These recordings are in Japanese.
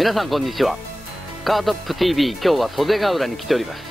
皆さんこんにちは。カートップ TV 今日は袖ヶ浦に来ております。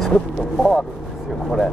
ちょっとパワフルですよこれ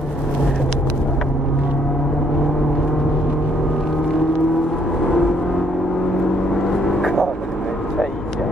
これめっちゃいいじゃん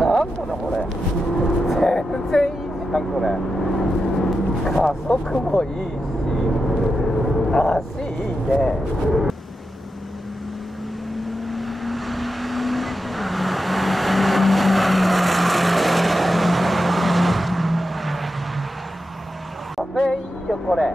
なんだろこれ全然いいじゃんこれ。加速もいいし足いいね。カフェいいよこれ。ね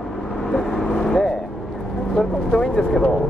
え。それとってもいいんですけど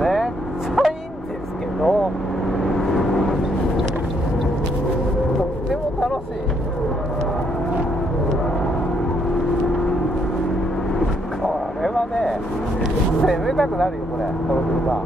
めっちゃいいんですけどとっても楽しい。これはね攻めたくなるよこれこの車。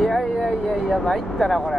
いやいやいやいや参ったなこれ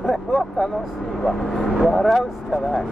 これは楽しいわ。笑うしかない。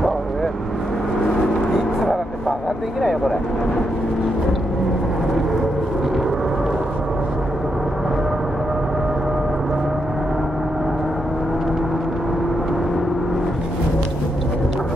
これいつまだってバカできないよこれ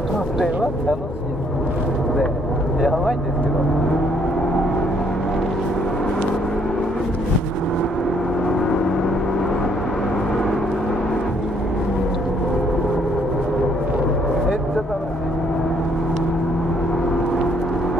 これは楽しいですねやばいんですけどめっちゃ楽しい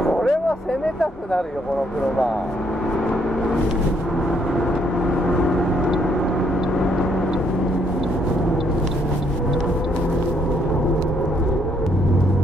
これは攻めたなるよこの車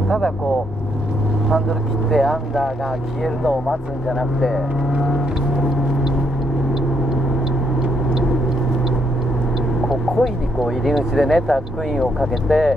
ただこうハンドル切ってアンダーが消えるのを待つんじゃなくてこう故意にこう入り口でねタックインをかけて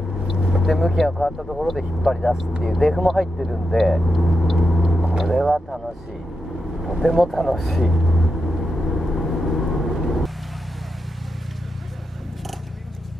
で向きが変わったところで引っ張り出すっていうデフも入ってるんでこれは楽しい。とても楽しい。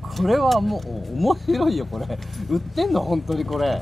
これはもう面白いよこれ。売ってんの本当にこれ。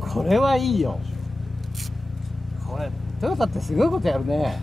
これはいいよ。これトヨタってすごいことやるね。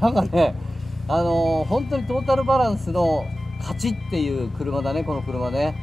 なんかねあのー本当にトータルバランスの勝ちっていう車だねこの車ね。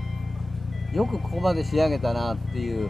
よくここまで仕上げたなっていう。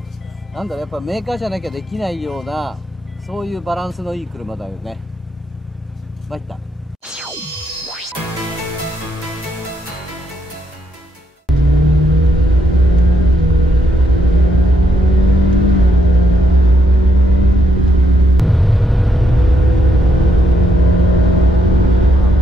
なんだろうやっぱメーカーじゃなきゃできないようなそういうバランスのいい車だよね。参った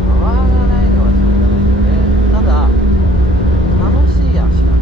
パワーがないのはしょうがないよねただ楽しい足だ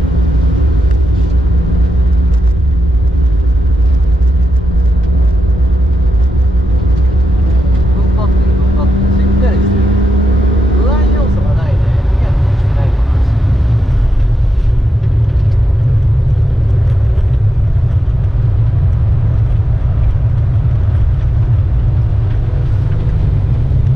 踏ん張ってる踏ん張ってるしっかりしてる不安要素がないねニヤニヤしてないこの足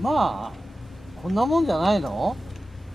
まあこんなもんじゃないの？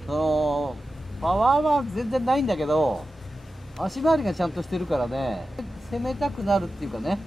そのパワーは全然ないんだけど足回りがちゃんとしてるからね。攻めたくなるっていうかね。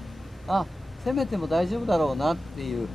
あ攻めても大丈夫だろうなっていう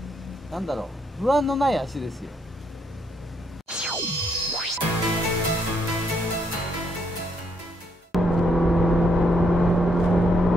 なんだろう。不安のない足ですよ。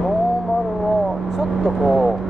ノーマルをちょっとこう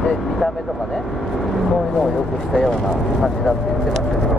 見て見た目とかねそういうのを良くしたような感じだって言ってましたけど、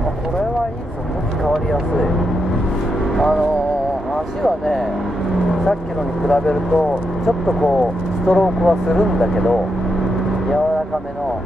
まあ、これはいいぞ向き変わりやすい。あのー足はねさっきのに比べるとちょっとこうストロークはするんだけど柔らかめの。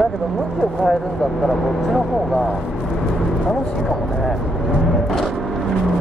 だけど向きを変えるんだったらこっちの方が楽しいかもね。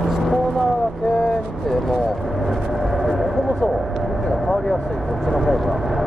スコーナーだけ見てもここもそう。向きが変わりやすいこっちの方が。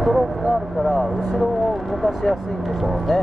ストロークがあるから後ろを動かしやすいんでしょうね。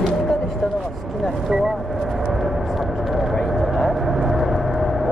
静かにしたのが好きな人はさっきの方がいいんじゃない？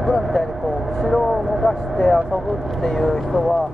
僕らみたいにこう後ろを動かして遊ぶっていう人は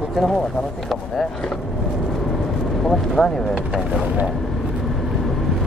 こっちの方が楽しいかもね。この人何をやりたいんだろうねう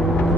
ん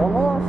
この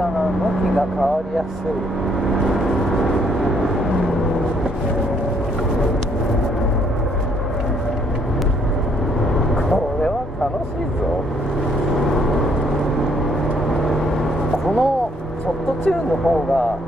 体の向きが変わりやすい。これは楽しいぞ。このショットチューンの方が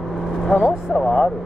楽しさはある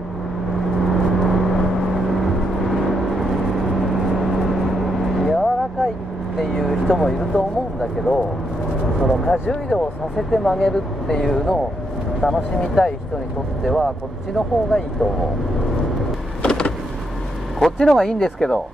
柔らかいっていう人もいると思うんだけどその荷重移動をさせて曲げるっていうのを楽しみたい人にとってはこっちの方がいいと思う。こっちの方がいいんですけど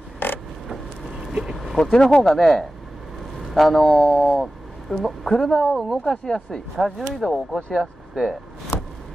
こっちの方がねあのー車を動かしやすい荷重移動を起こしやすくて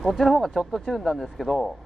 こっちの方がちょっとチューンなんですけど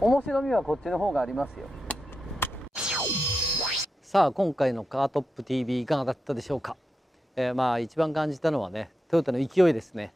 面白みはこっちの方がありますよ。さあ今回のカートップ TV いかがだったでしょうか、えーまあ一番感じたのはねトヨタの勢いですね、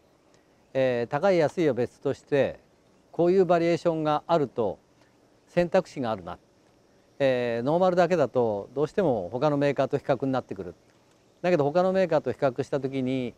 えー高い安いは別としてこういうバリエーションがあると選択肢があるな、えーノーマルだけだとどうしても他のメーカーと比較になってくる。だけど他のメーカーと比較した時にやっ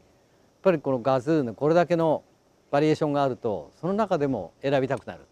ぱりこのガズーヌこれだけのバリエーションがあるとその中でも選びたくなる、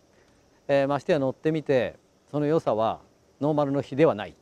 えーましてや乗ってみてその良さはノーマルの比ではない。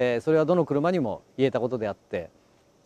えーそれはどの車にも言えたことであって、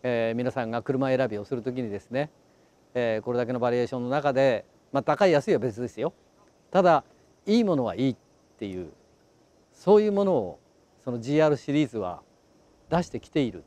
えー皆さんが車選びをする時にですね、えーこれだけのバリエーションの中で、まあ、高い安いは別ですよ。ただいいものはいいっていうそういうものをその GR シリーズは出してきている。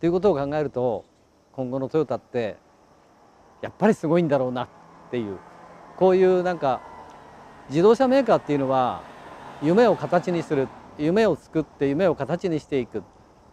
ということを考えると今後のトヨタってやっぱりすごいんだろうなっていうこういうなんか自動車メーカーっていうのは夢を形にする。夢を作って夢を形にしていく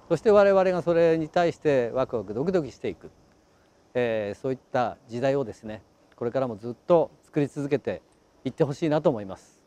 そして我々がそれに対してワクワクドキドキしていく、えーそういった時代をですねこれからもずっと作り続けていってほしいなと思います。